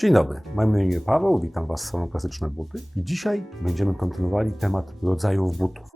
Dzień dobry, mam na imię Paweł, witam Was w Salon Klasyczne Buty i dzisiaj będziemy kontynuowali temat rodzajów butów.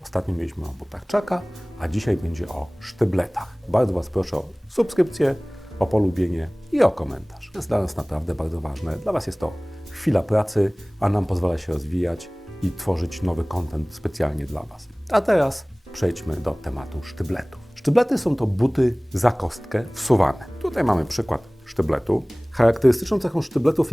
Ostatnio mieliśmy o butach czaka, a dzisiaj będzie o sztybletach. Bardzo Was proszę o subskrypcję, o polubienie i o komentarz. Jest dla nas naprawdę bardzo ważne. Dla Was jest to chwila pracy, a nam pozwala się rozwijać i tworzyć nowy content specjalnie dla Was. A teraz przejdźmy do tematu sztybletów. Sztyblety są to buty za kostkę wsuwane. Tutaj mamy przykład sztybletu. Charakterystyczną cechą sztybletów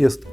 jest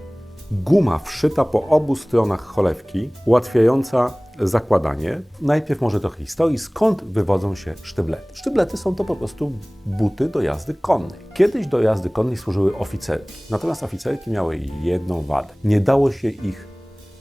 guma wszyta po obu stronach cholewki, ułatwiająca zakładanie. Najpierw może trochę historii, skąd wywodzą się sztyblety. Sztyblety są to po prostu buty do jazdy konnej. Kiedyś do jazdy konnej służyły oficerki, natomiast oficerki miały jedną wadę. Nie dało się ich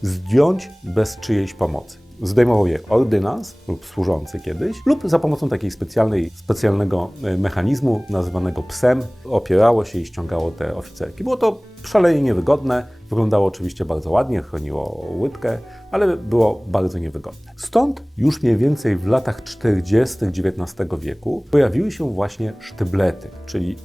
zdjąć bez czyjejś pomocy. Zdejmował je ordynans lub służący kiedyś, lub za pomocą takiej specjalnej, specjalnego e, mechanizmu nazywanego psem opierało się i ściągało te oficerki. Było to szalenie niewygodne, wyglądało oczywiście bardzo ładnie, chroniło łydkę, ale było bardzo niewygodne. Stąd już mniej więcej w latach 40. XIX wieku pojawiły się właśnie sztyblety, czyli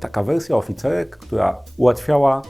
taka wersja oficerek, która ułatwiała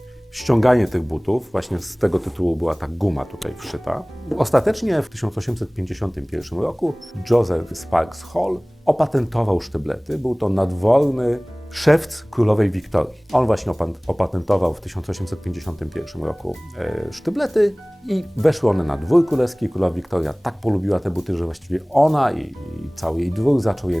ściąganie tych butów, właśnie z tego tytułu była ta guma tutaj wszyta. Ostatecznie w 1851 roku Joseph Sparks Hall opatentował sztyblety. Był to nadworny szewc królowej Wiktorii. On właśnie opatentował w 1851 roku e, sztyblety i weszły one na dwór królewski. Królowa Wiktoria tak polubiła te buty, że właściwie ona i, i cały jej dwór zaczął je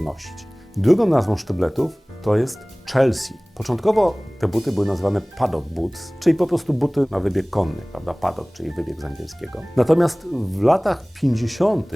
nosić. Drugą nazwą sztybletów to jest Chelsea. Początkowo te buty były nazywane paddock boots, czyli po prostu buty na wybieg konny, prawda? Paddock, czyli wybieg z angielskiego. Natomiast w latach 50.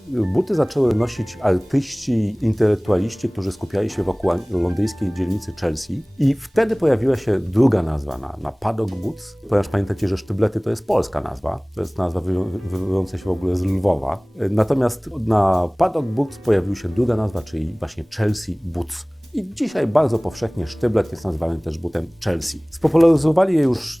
buty zaczęły nosić artyści, intelektualiści, którzy skupiali się wokół londyńskiej dzielnicy Chelsea i wtedy pojawiła się druga nazwa na, na paddock boots, ponieważ pamiętacie, że sztyblety to jest polska nazwa, to jest nazwa wywodząca się w ogóle z Lwowa. Natomiast na paddock boots pojawiła się druga nazwa, czyli właśnie Chelsea boots. I dzisiaj bardzo powszechnie sztyblet jest nazywany też butem Chelsea. Spopularyzowali je już,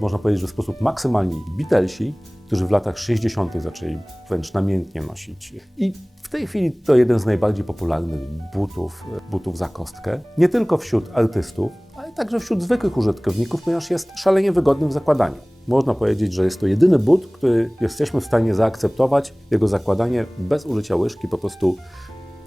można powiedzieć, że w sposób maksymalny Beatlesi, którzy w latach 60. zaczęli wręcz namiętnie nosić. I w tej chwili to jeden z najbardziej popularnych butów, butów za kostkę. Nie tylko wśród artystów, ale także wśród zwykłych użytkowników, ponieważ jest szalenie wygodny w zakładaniu. Można powiedzieć, że jest to jedyny but, który jesteśmy w stanie zaakceptować, jego zakładanie bez użycia łyżki, po prostu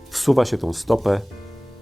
wsuwa się tą stopę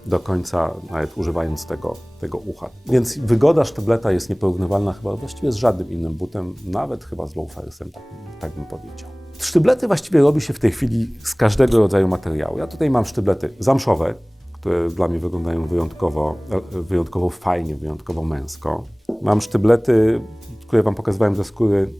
do końca, nawet używając tego, tego ucha. Więc wygoda sztybleta jest nieporównywalna chyba właściwie z żadnym innym butem, nawet chyba z loafersem, tak, tak bym powiedział. Sztyblety właściwie robi się w tej chwili z każdego rodzaju materiału. Ja tutaj mam sztyblety zamszowe, które dla mnie wyglądają wyjątkowo, wyjątkowo fajnie, wyjątkowo męsko. Mam sztyblety, które Wam pokazywałem ze skóry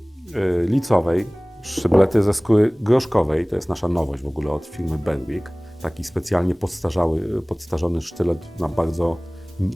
y, licowej, sztyblety ze skóry groszkowej, to jest nasza nowość w ogóle od firmy Berwick taki specjalnie podstarzały, podstarzony sztylet na bardzo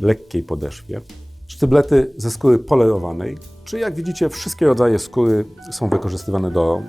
lekkiej podeszwie. Sztyblety ze skóry polerowanej, czyli jak widzicie wszystkie rodzaje skóry są wykorzystywane do,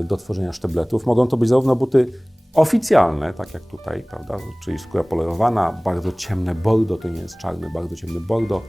e, do tworzenia sztybletów. Mogą to być zarówno buty oficjalne, tak jak tutaj, prawda, czyli skóra polerowana, bardzo ciemne bordo, to nie jest czarny, bardzo ciemny bordo,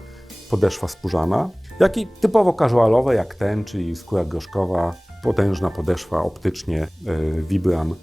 podeszwa skórzana, jak i typowo casualowe, jak ten, czyli skóra groszkowa, potężna podeszwa optycznie, yy, Vibram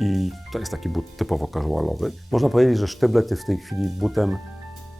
i to jest taki but typowo casualowy. Można powiedzieć, że sztyblet jest w tej chwili butem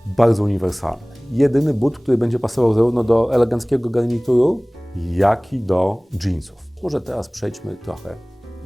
bardzo uniwersalnym. Jedyny but, który będzie pasował zarówno do eleganckiego garnituru, jak i do jeansów. Może teraz przejdźmy trochę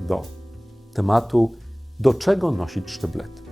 do tematu, do czego nosić sztyblety.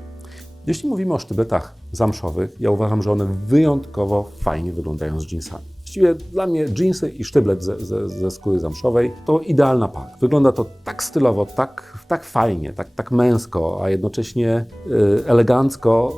Jeśli mówimy o sztybletach zamszowych, ja uważam, że one wyjątkowo fajnie wyglądają z jeansami. Właściwie dla mnie jeansy i sztyblet ze, ze, ze skóry zamszowej to idealna para. Wygląda to tak stylowo, tak, tak fajnie, tak, tak męsko, a jednocześnie y, elegancko,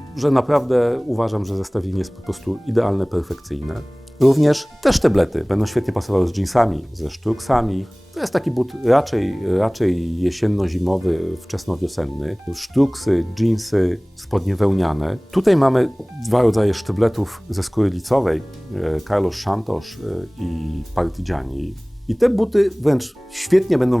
że naprawdę uważam, że zestawienie jest po prostu idealne, perfekcyjne. Również te sztyblety będą świetnie pasowały z jeansami, ze sztruksami. To jest taki but raczej, raczej jesienno-zimowy, wczesnowiosenny. Sztruksy, jeansy, spodnie wełniane. Tutaj mamy dwa rodzaje sztybletów ze skóry licowej, e, Carlos Santos e, i Partigiani. I te buty wręcz świetnie będą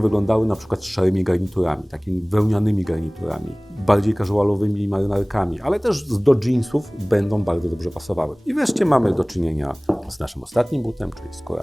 wyglądały na przykład z szarymi garniturami, takimi wełnianymi garniturami, bardziej casualowymi marynarkami, ale też do jeansów będą bardzo dobrze pasowały. I wreszcie mamy do czynienia z naszym ostatnim butem, czyli skóra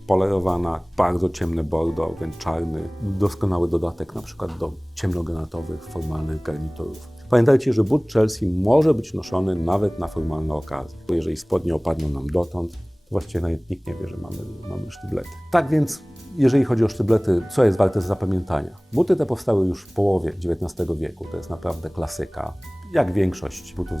polerowana, bardzo ciemne bordo, wręcz czarny, doskonały dodatek na przykład do ciemnogranatowych, formalnych garniturów. Pamiętajcie, że but Chelsea może być noszony nawet na formalne okazje. Jeżeli spodnie opadną nam dotąd, to właściwie nawet nikt nie wie, że mamy, mamy sztyblety. Tak więc, jeżeli chodzi o sztyblety, co jest warte zapamiętania? Buty te powstały już w połowie XIX wieku. To jest naprawdę klasyka. Jak większość butów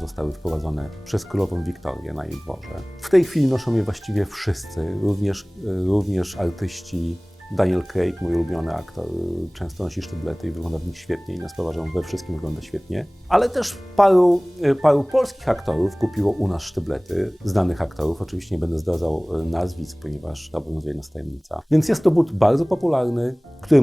zostały wprowadzone przez królową Wiktorię na jej dworze. W tej chwili noszą je właściwie wszyscy, również, również artyści. Daniel Craig, mój ulubiony aktor, często nosi sztyblety i wygląda w nich świetnie i na sprawę, że on we wszystkim wygląda świetnie. Ale też paru, paru polskich aktorów kupiło u nas sztyblety, znanych aktorów. Oczywiście nie będę zdradzał e, nazwisk, ponieważ obowiązuje nas tajemnica. Więc jest to but bardzo popularny, który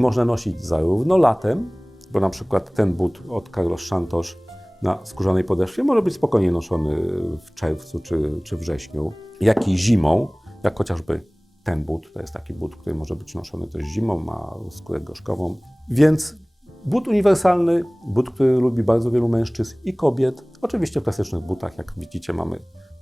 można nosić zarówno latem, bo na przykład ten but od Carlos Santos na skórzanej podeszwie może być spokojnie noszony w czerwcu czy, czy wrześniu, jak i zimą, jak chociażby ten but. To jest taki but, który może być noszony też zimą, ma skórę gorzkową. Więc but uniwersalny, but, który lubi bardzo wielu mężczyzn i kobiet. Oczywiście w klasycznych butach, jak widzicie, mamy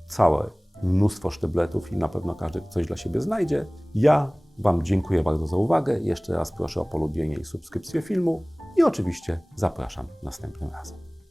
całe mnóstwo sztybletów i na pewno każdy coś dla siebie znajdzie. Ja Wam dziękuję bardzo za uwagę. Jeszcze raz proszę o polubienie i subskrypcję filmu i oczywiście zapraszam następnym razem.